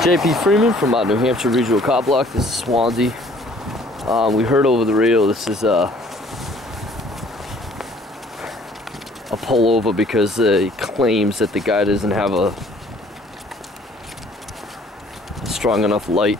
JP Freeman from uh, New Hampshire Regional Cop Block. This is Swanzey. Um, we heard over the radio this is uh, a pullover because he claims that the guy doesn't have a strong enough light.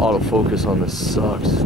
Autofocus on this sucks.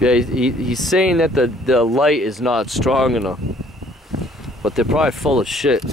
Yeah, he, he, he's saying that the, the light is not strong enough. But they're probably full of shit.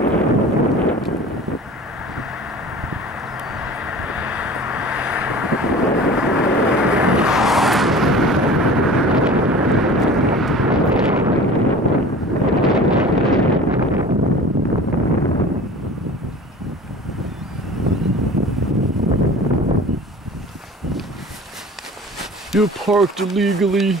You're parked illegally.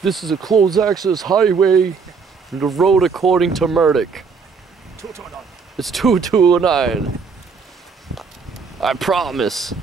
This is a closed access highway. The road according to Murdoch. It's 229. I promise.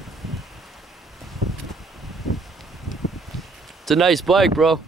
It's a nice bike, bro.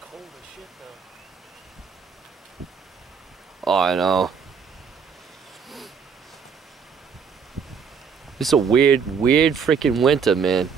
Cold as shit though. Oh, I know. It's a weird, weird freaking winter, man.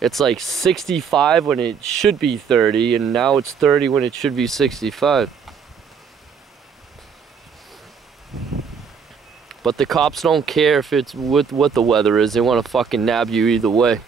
It's like 65 when it should be 30, and now it's 30 when it should be 65. But the cops don't care if it's with what the weather is. They want to fucking nab you either way.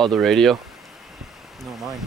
Oh, the radio. No, mine.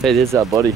Hey, there's that buddy.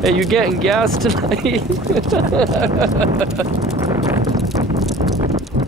Hey, you getting gas tonight?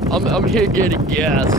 I'm, I'm here getting gas.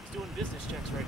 He's doing business checks right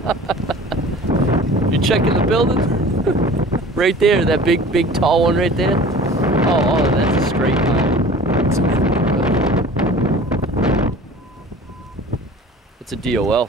now. Checking the building? right there, that big, big, tall one right there. Oh, oh, that's a straight line. It's a DOL.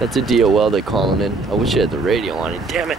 That's a DOL they're calling in. I wish I had the radio on it. Damn it.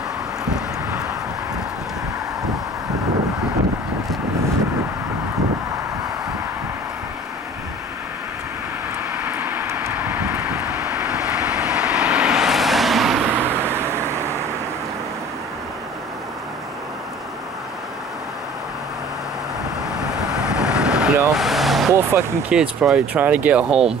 Poor fucking kid's probably trying to get home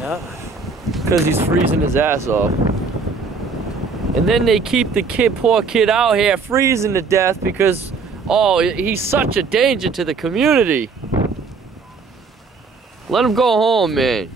Yeah. because he's freezing his ass off. And then they keep the kid, poor kid, out here freezing to death because, oh, he's such a danger to the community. Let him go home, man.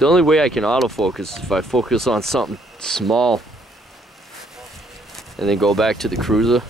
The only way I can autofocus is if I focus on something small and then go back to the cruiser.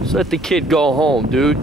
Just let the kid go home, dude.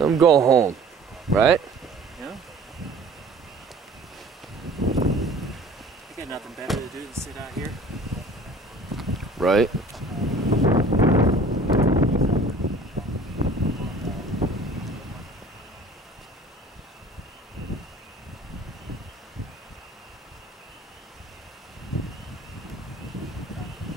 Let him go home, right? Yeah. You got nothing better to do than sit out here. Right?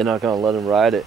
They're not gonna let him ride it.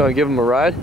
Gonna give him a ride?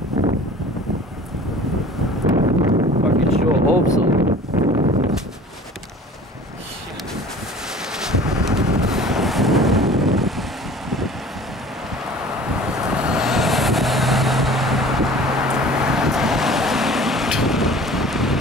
Fucking sure hope so.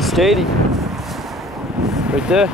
Steady. Right there.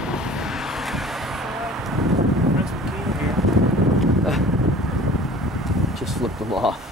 Friends with Keenan here. Just flipped them off.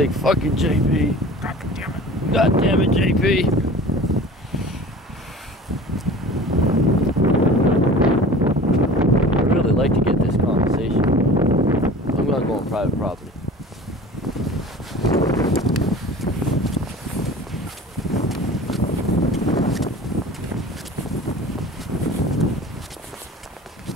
Like, fucking JP. God damn it. God damn it, JP. I'd really like to get this conversation. I'm gonna go on private property.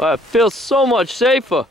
But it feels so much safer.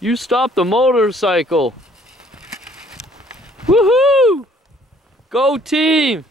You stopped the motorcycle. Woohoo! Go team!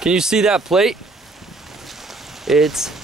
Can you see that plate? It's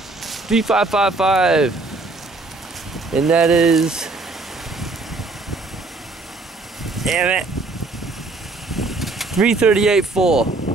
3555. And that is. Damn it. 338.4.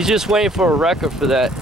He's just waiting for a record for that.